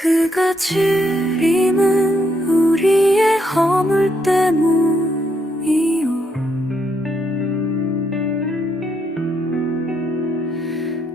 그가 지림은 우리의 허물 때문이요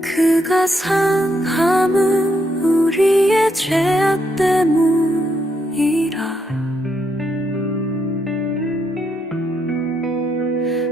그가 상함은 우리의 죄악 때문이라.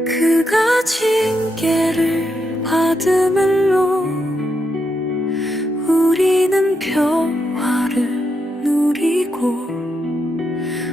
그가 징계를 받음을로 우리는 평 화를 누리고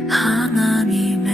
하나님의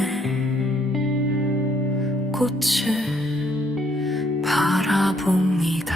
꽃을 바라봅니다.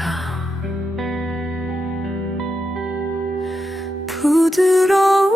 부드러운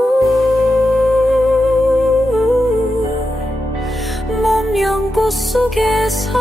몸 연꽃 속에서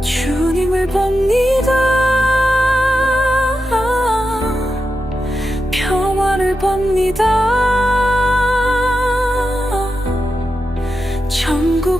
주님을 봅니다.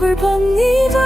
천국을 봅니다.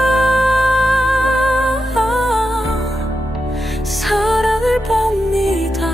사랑을 봅니다.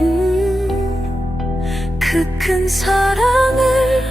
음, 그 큰 사랑을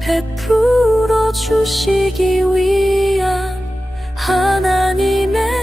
베풀어 주시기 위한 하나님의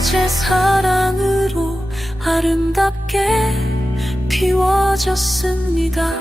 이제 사랑으로 아름답게 피워졌습니다.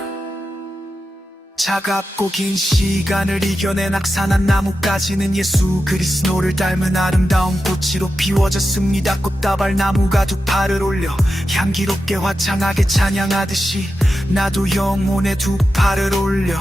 차갑고 긴 시간을 이겨낸 악산한 나무까지는 예수 그리스도를 닮은 아름다운 꽃으로 피워졌습니다 꽃다발 나무가 두 팔을 올려 향기롭게 화창하게 찬양하듯이 나도 영혼의 두 팔을 올려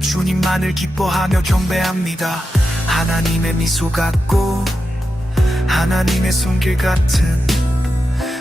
주님만을 기뻐하며 경배합니다 하나님의 미소 같고 하나님의 손길 같은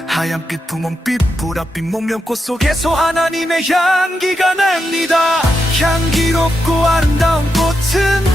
하얀빛 분홍빛 보랏빛 목련꽃 속에서 하나님의 향기가 납니다. 향기롭고 아름다운 꽃은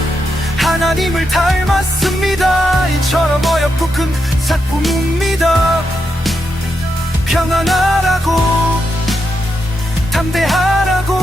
하나님을 닮았습니다. 이처럼 어여쁘 큰 작품입니다. 평안하라고 담대하라고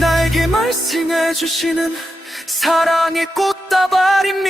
나에게 말씀해 주시는 사랑의 꽃다발입니다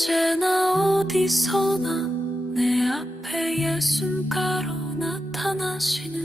언제나 어디서나 내 앞에 예순가로 나타나시는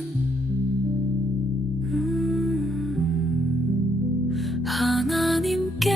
음, 하나님께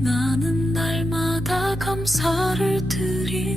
나는 날마다 감사를 드립니다.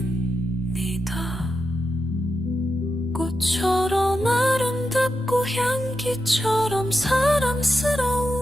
꽃처럼 아름답고 향기처럼 사랑스러운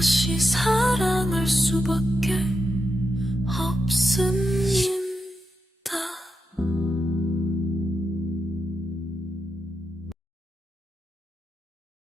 다시 사랑할 수밖에 없음.